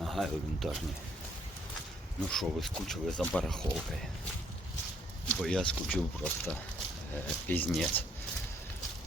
Ага, вінтажні. Ну що, ви скучили за барахолкою? Бо я скучив просто е, пізнець.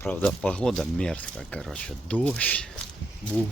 Правда, погода мерзка, коротше, дощ був.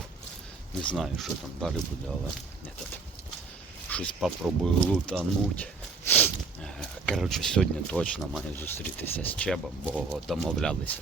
Не знаю, що там далі буде, але этот, щось попробую лутануть. Е, Коротше, сьогодні точно маю зустрітися з Чебом, бо домовлялися.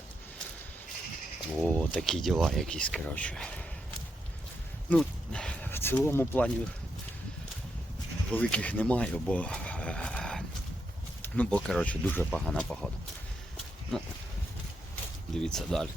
О, такі діла якісь, коротше. Ну, цілому плані великих немає, бо, е, ну, бо коротше, дуже погана погода. Ну, дивіться далі.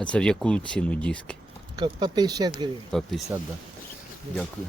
А це в яку ціну диски? Как по 50 гривен. По 50, да. Дякую.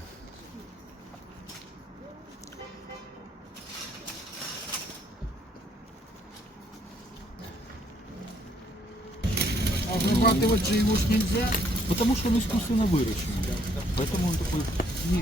А вырабатывать же его ж нельзя. Потому что он искусственно выращен. Поэтому он такой...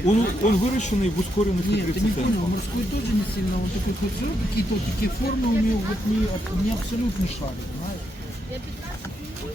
Он, он выращенный в ускоренных Нет, ты не темпах. понял, морской тоже не сильно, он такой хоть всё равно какие-то вот такие формы у него вот не, от- не абсолютно шарик, знаешь.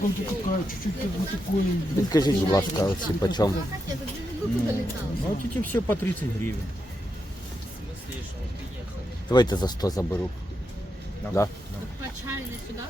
Он такой какая, чуть-чуть как вот такой. Підкажіть, будь ласка, оці по чому? Ну, вот эти все по 30 гривен. Давайте за 100 заберу. Да? Почали сюда.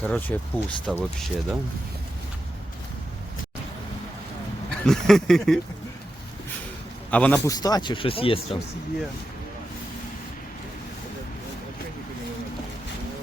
Короче, пусто вообще, да? А вона пуста чи щось є там?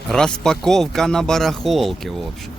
Распаковка на барахолке, в общем.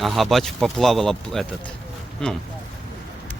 Ага, бач, поплавала п- этот. Ну.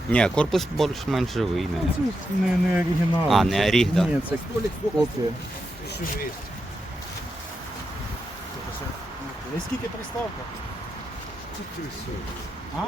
Не, корпус більш-менш живий, не. Не, не оригінал. А, не оріг, да. Ні, це копія. І скільки приставка? А?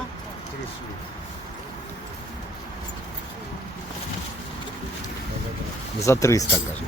За 300, каже.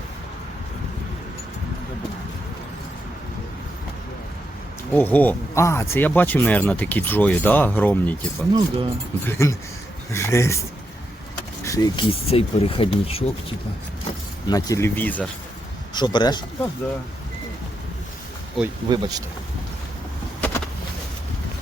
Ого! А, це я бачив, мабуть, такі джої, да? Огромні, типа. Ну да. Блін, жесть. Ще якийсь цей переходничок, типа. На телевізор. Що береш? Так, да. Ой, вибачте.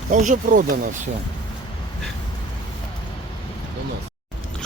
А уже продано все.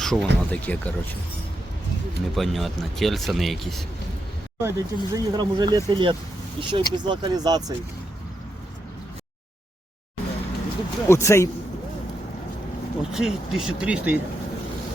Що воно таке, коротше? Непонятно. Тельсони якісь. Этим же играм уже лет и лет. Еще и без локализаций. Оцей Оце 1300.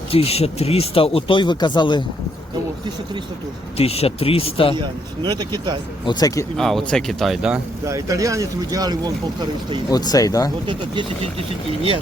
1300, у той ви казали Кого? 1300 тоже. 1300. Итальянец. Но это Китай. Оце, Ки- а, оце Китай, да? Да, итальянец в идеале вон полторы стоит. Оцей, да? Вот это 10 из 10. Нет.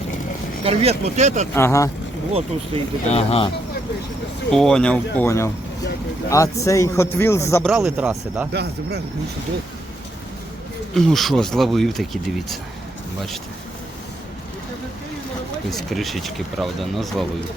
Корвет вот этот, Ага. вот он стоит. итальянец. Ага. Поняв, поняв. А цей Hot Wheels забрали траси, да? Да, забрали. Ну, сюда. Ну що, зловив такі, дивіться. Бачите. Без кришечки, правда, но зловив.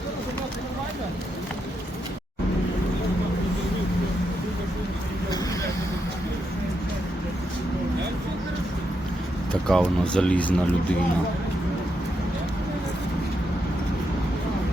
Така воно залізна людина.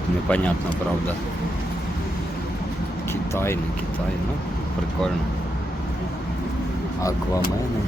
Непонятно, правда. Китай, не Китай, ну, прикольно. Аквамени.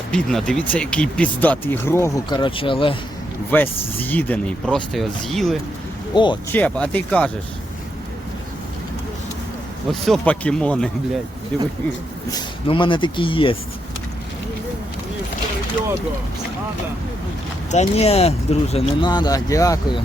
Обідно, дивіться, який піздатий грогу, коротше, але весь з'їдений, просто його з'їли. О, Чеп, а ти кажеш. Ось все покемони, блядь, диви. Ну в мене такі є. Та ні, друже, не треба, дякую.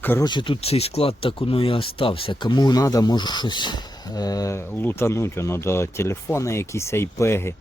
Коротше, тут цей склад так воно і остався. Кому треба, може щось е, лутануть воно до телефона, якісь айпеги.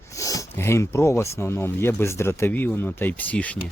GamePro в основному, є бездротові, воно та й псішні.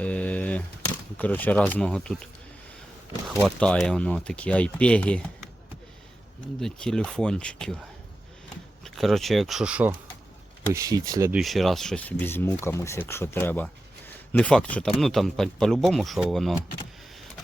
Е, коротше, разного тут Хватає воно такі айпеги. До телефончиків. Коротше, якщо що, пишіть в следующий раз щось візьму комусь, якщо треба. Не факт, що там, ну там по- по-любому, що воно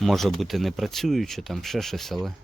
може бути не працююче, там ще щось, але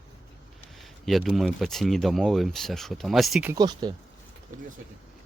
я думаю, по ціні домовимося, що там. А стільки коштує?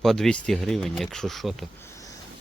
По 200 гривень, якщо що, то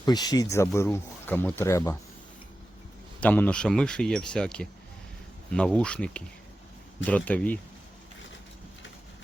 пишіть, заберу, кому треба. Там воно ще миші є всякі, навушники, дротові.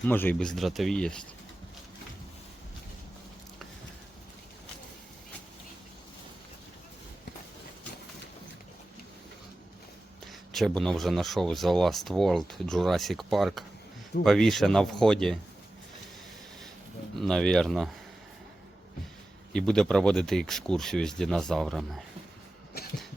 Може і бездротові є. Чебуно вже знайшов The Last World Jurassic Park. Повіше на вході. Навірно. І буде проводити екскурсію з динозаврами.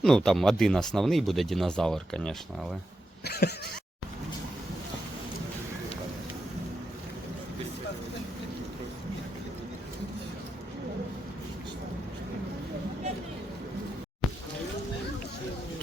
Ну, там один основний буде динозавр, звісно, але.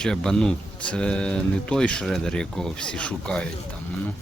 Чеба, ну, це не той шредер, якого всі шукають там, ну.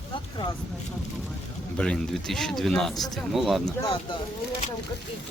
Блін, 2012. Ну ладно.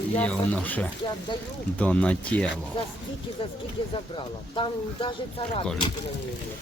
Є воно ще я отдаю за скільки, за скільки забрала. Там даже царапинки на ній нет.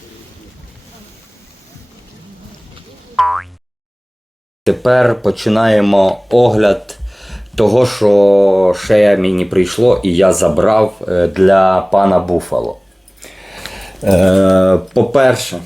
Тепер починаємо огляд того, що ще мені прийшло і я забрав е, для пана Буфало. Е, По-перше,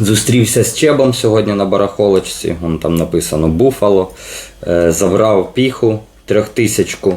зустрівся з Чебом сьогодні на барахолочці, вон там написано Буфало. Е, Забрав піху трьохтисячку.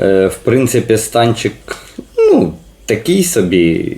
Е, В принципі, станчик, ну, такий собі.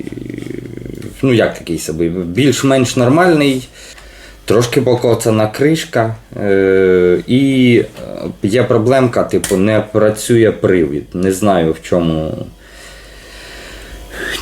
Ну, як такий собі, більш-менш нормальний. Трошки покоцана кришка, і є проблемка, типу, не працює привід. Не знаю в чому.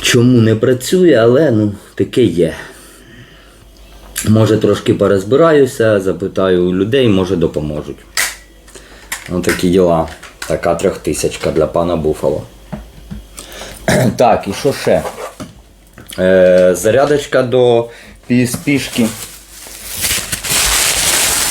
Чому не працює, але ну, таке є. Може трошки порозбираюся, запитаю у людей, може допоможуть. Ось такі діла. Така трьохтисячка для пана Буфало. Так, і що ще? Е, зарядочка до PSP-шки.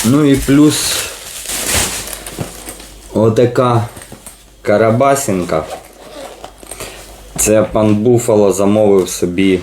Ну і плюс отака карабасінка. Це пан Буфало замовив собі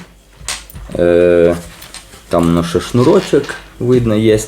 е, там на шнурочок видно є.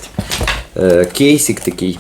Е, кейсик такий.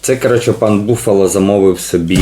Це, коротше, пан Буфало замовив собі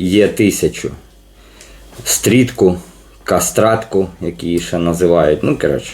Є1000. Стрітку, кастратку, як її ще називають. Ну, коротше.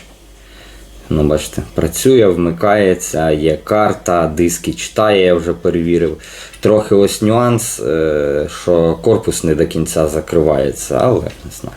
Ну, бачите, працює, вмикається, є карта, диски читає, я вже перевірив. Трохи ось нюанс, е, що корпус не до кінця закривається, але не знаю.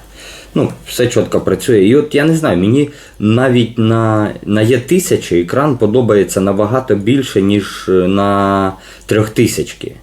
Ну, все чітко працює. І от я не знаю, мені навіть на, на Є1000 екран подобається набагато більше, ніж е, на 3000.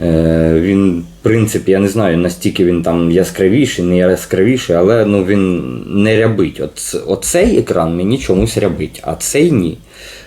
Е, він, в принципі, я не знаю, настільки він там яскравіший, не яскравіший, але ну, він не рябить. От, оцей екран мені чомусь рябить, а цей ні.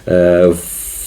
Е,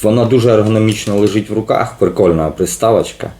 вона дуже ергономічно лежить в руках, прикольна приставочка.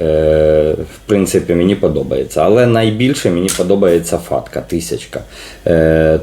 Е, в принципі, мені подобається. Але найбільше мені подобається фатка тисячка.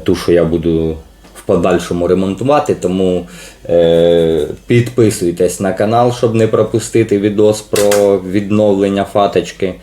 Ту, що я буду в подальшому ремонтувати, тому е, підписуйтесь на канал, щоб не пропустити відос про відновлення фаточки.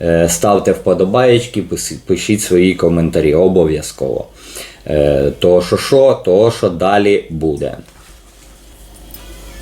Е, ставте вподобаєчки, пишіть свої коментарі обов'язково. Е, то що що, то що далі буде.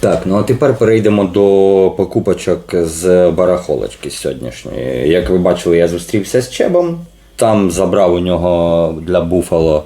Так, ну а тепер перейдемо до покупочок з барахолочки сьогоднішньої. Як ви бачили, я зустрівся з Чебом. Там забрав у нього для Буфало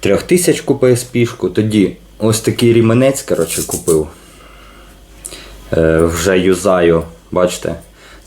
трьохтисячку PSP-шку. Тоді ось такий ріменець, коротше, купив. Е, вже юзаю, бачите.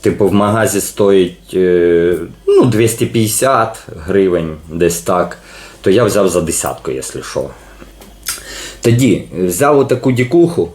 Типу в магазі стоїть е, ну, 250 гривень, десь так. То я взяв за десятку, якщо що. Тоді взяв таку дікуху.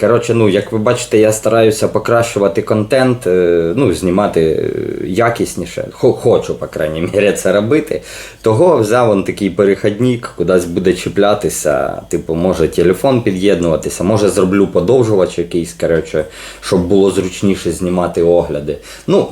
Коротше, ну, як ви бачите, я стараюся покращувати контент, е, ну, знімати е, якісніше. Хочу, по крайній мірі, це робити. Того взяв он такий перехідник, кудись буде чіплятися. Типу, може телефон під'єднуватися, може зроблю подовжувач якийсь, коротше, щоб було зручніше знімати огляди. Ну,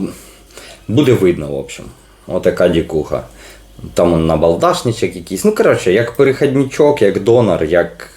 буде видно, в общем. Отака дікуха. Там он набалдашничок якийсь. Ну, коротше, як перехідничок, як донор, як,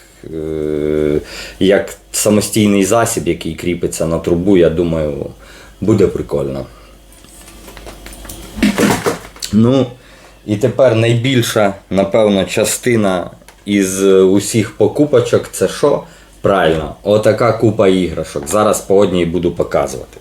як самостійний засіб, який кріпиться на трубу, я думаю, буде прикольно. Ну, і тепер найбільша, напевно, частина із е, усіх покупочок це що? Правильно, отака купа іграшок. Зараз по одній буду показувати.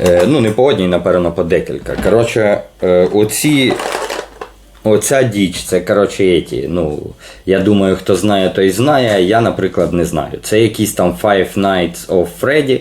Е, ну, не по одній, напевно, по декілька. Коротше, е, оці. Оця діч, це коротше еті, ну, я думаю, хто знає, той знає, я, наприклад, не знаю. Це якийсь там Five Nights of Freddy.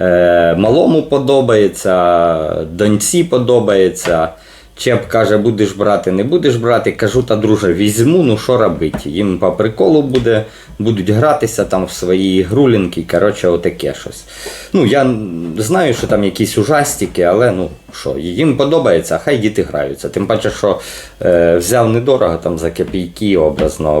Е, малому подобається, доньці подобається. Чеп каже, будеш брати, не будеш брати. Кажу, та друже, візьму, ну що робити? Їм по приколу буде, будуть гратися там в свої грулінки, коротше, отаке щось. Ну, я знаю, що там якісь ужастики, але ну що, їм подобається, хай діти граються. Тим паче, що е, взяв недорого там за копійки образно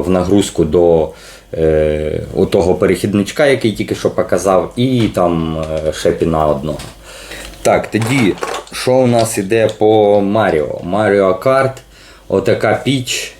в нагрузку до е, того перехідничка, який тільки що показав, і там е, шепіна одного. Так, тоді, що у нас іде по Маріо? Маріо Карт, отака піч.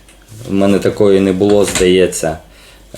У мене такої не було, здається.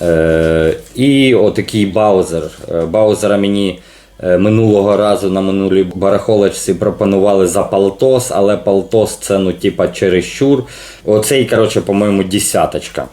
Е, і отакий Баузер. Е, Баузера мені е, минулого разу на минулій барахолочці пропонували за Палтос, але Палтос це ну, типа чересчур. Оцей, коротше, по-моєму, десяточка.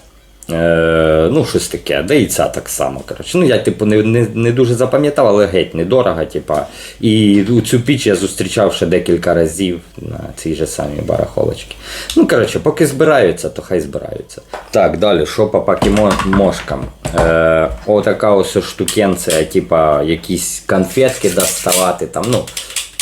Е, ну, щось таке, да і ця так само. Коротше. Ну, я типу, не, не, не дуже запам'ятав, але геть недорого. Типа. І цю піч я зустрічав ще декілька разів на цій же самій барахолочці. Ну, коротше, поки збираються, то хай збираються. Так, далі, що по покемошкам? Е, отака ось штукенція, типа якісь конфетки доставати. Там, ну,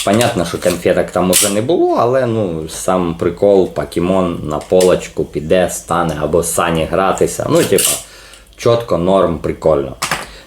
Понятно, що конфеток там уже не було, але ну, сам прикол, покемон на полочку піде, стане або сані гратися. Ну, типа, чітко, норм, прикольно.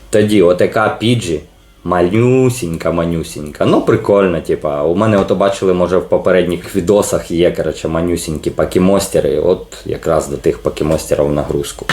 Тоді отака піджі, малюсінька, манюсінька. Ну, прикольно, типа. У мене ото бачили, може, в попередніх відосах є, коротше, манюсінькі покемостери. От якраз до тих покемостерів нагрузку.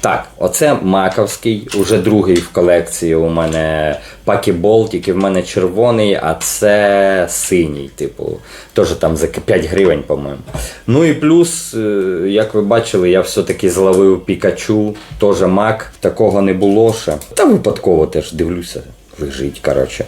Так, оце маковський, уже другий в колекції у мене пакібол, тільки в мене червоний, а це синій, типу, теж там за 5 гривень, по-моєму. Ну і плюс, е, як ви бачили, я все-таки зловив Пікачу, теж мак, такого не було ще. Та випадково теж дивлюся. Лежить, коротше.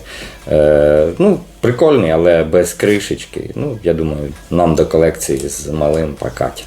Е, ну, прикольний, але без кришечки. Ну, я думаю, нам до колекції з малим прокатить.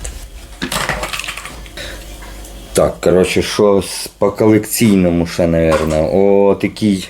Так, коротше, що по колекційному ще, мабуть. О, такий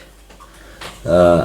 е,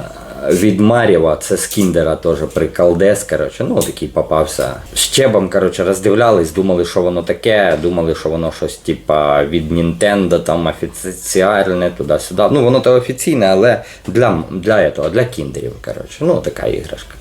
від Марєва, це з Кіндера теж приколдес, коротше, ну такий попався. Щебом коротше, роздивлялись, думали, що воно таке, думали, що воно щось типа від Нінтендо, там офіціальне, туди-сюди. Ну, воно то офіційне, але для, для, этого, для кіндерів, коротше, ну така іграшка.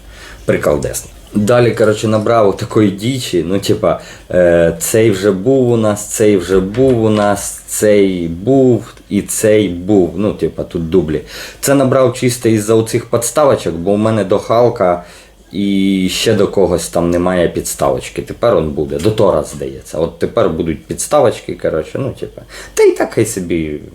Приколдесна. Далі, коротше, набрав такої дічі. Ну, типа, е, цей вже був у нас, цей вже був у нас, цей був і цей був. Ну, типа, тут дублі. Це набрав чисто із-за оцих підставочок, бо у мене до Халка і ще до когось там немає підставочки. Тепер он буде. До Тора, здається. От тепер будуть підставочки, коротше, ну, типа. Та і так хай собі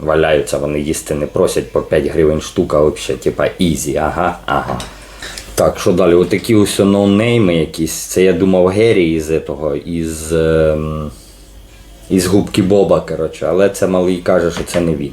валяються, вони їсти не просять по 5 гривень штука, взагалі, типа, ізі, ага, ага. Так, що далі? Отакі ось ноунейми якісь. Це я думав Геррі із этого, із, ем, із губки Боба, коротше. Але це малий каже, що це не він.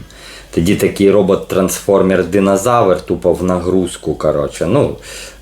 Тоді такий робот-трансформер динозавр тупо в нагрузку. коротше. Ну,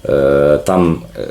е, там е,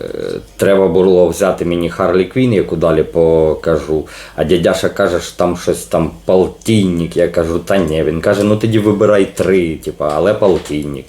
треба було взяти мені Харлі Квін, яку далі покажу. А дядяша каже, що там щось там полтинник. Я кажу, та ні. Він каже, ну тоді вибирай три, типа, але полтинник.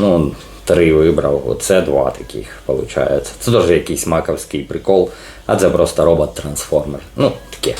Ну, три вибрав, оце два таких, виходить. Це теж якийсь маковський прикол, а це просто робот-трансформер. Ну, таке.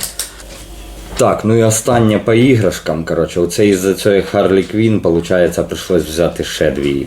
Так, ну і останнє по іграшкам. Коротше, оце із цієї Харлі Квін, виходить, прийшлось взяти ще дві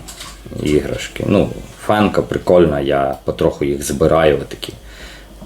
іграшки. Ну, фанка прикольна, я потроху їх збираю такі.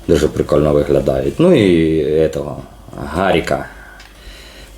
Дуже прикольно виглядають. Ну і этого, Гаріка.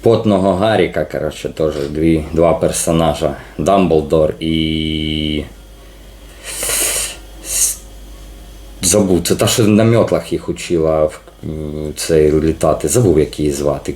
Потного Гаріка, коротше, теж дві, два персонажа. Дамблдор і. Забув, це та, що на мьотлах їх учила цей літати. Забув, як її звати.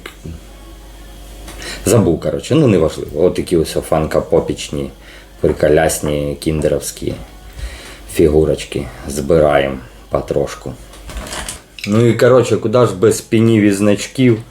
Забув, коротше, ну неважливо. От такі ось фанка-попічні, приколясні кіндеровські фігурочки збираємо потрошку. Ну і коротше, куди ж без пінів і значків.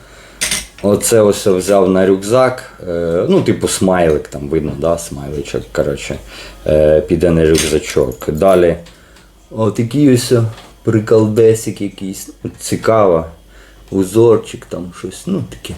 Оце ось взяв на рюкзак. Е, ну, типу смайлик, там видно, да, смайличок, коротше, е, піде на рюкзачок. Далі отакий ось приколдесик якийсь. Цікаво. Узорчик там щось, ну таке.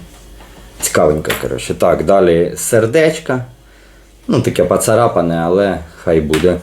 Цікавенько, коротше. Так, далі сердечка. Ну, таке поцарапане, але хай буде.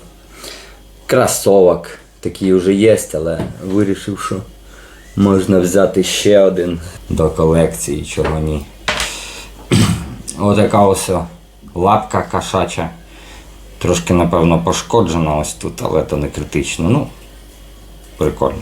Кросовок. Такий вже є, але вирішив, що можна взяти ще один до колекції, чого ні. Отака ось лапка кошача. Трошки, напевно, пошкоджена ось тут, але то не критично. Ну, прикольно.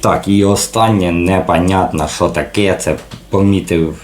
Так, і останнє непонятно, що таке. Це помітив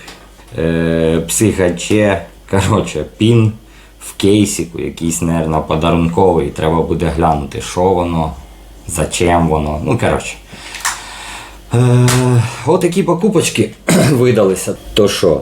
е, психаче. Коротше, пін в кейсику, якийсь, мабуть, подарунковий. Треба буде глянути, що воно, зачем воно. Ну, коротше. Е, отакі покупочки видалися. То що,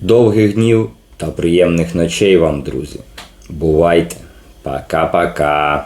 довгих днів та приємних ночей вам, друзі. Бувайте. Пока-пока.